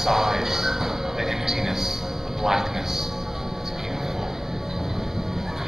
size, the emptiness, the blackness. It's beautiful.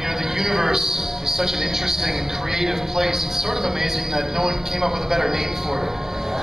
You know, the universe is such an interesting and creative place. It's sort of amazing that no one came up with a better name for it,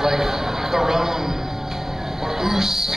like the Barone or Oosk.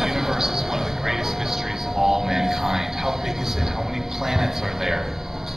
The universe is one of the greatest mysteries of all mankind. How big is it? How many planets are there?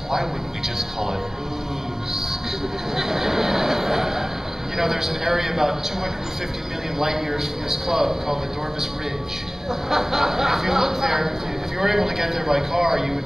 Why wouldn't we just call it Oosk? There's an area about 250 million light years from this club called the Dorvis Ridge. If you look there, if you, if you were able to get there by car, you would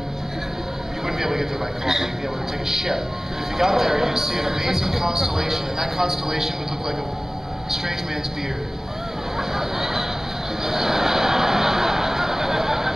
you wouldn't be able to get there by car. You'd be able to take a ship. If you got there, you'd see an amazing constellation, and that constellation would look like a strange man's beard.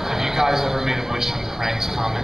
Have you guys ever made a wish on Krang's Comet?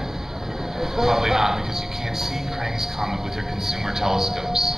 Probably not, because you can't see Krang's Comet with your consumer telescopes.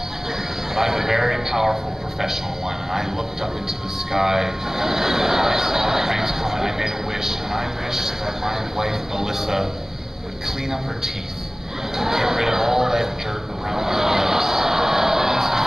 But I have a very powerful professional one, and I looked up into the sky, and I saw Krang's Comet, and I made a wish, and I wished that my wife, Melissa, would clean up her teeth, and get rid of all that dirt around her once and.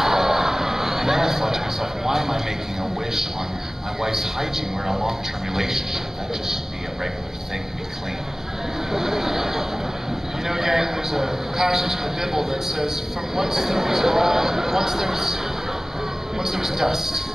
And then I thought to myself, why am I making a wish on my wife's hygiene? We're in a long-term relationship. That just should be a regular thing to be clean. There's a passage in the Bible that says, "From once there was all, once there was, once there was dust."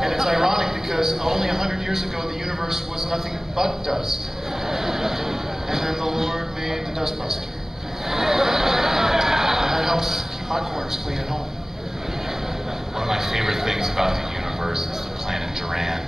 And it's ironic because only a hundred years ago the universe was nothing but dust, and then the Lord made the dustbuster, and that helps keep my corners clean at home. One of my favorite things about the universe is the planet Duran.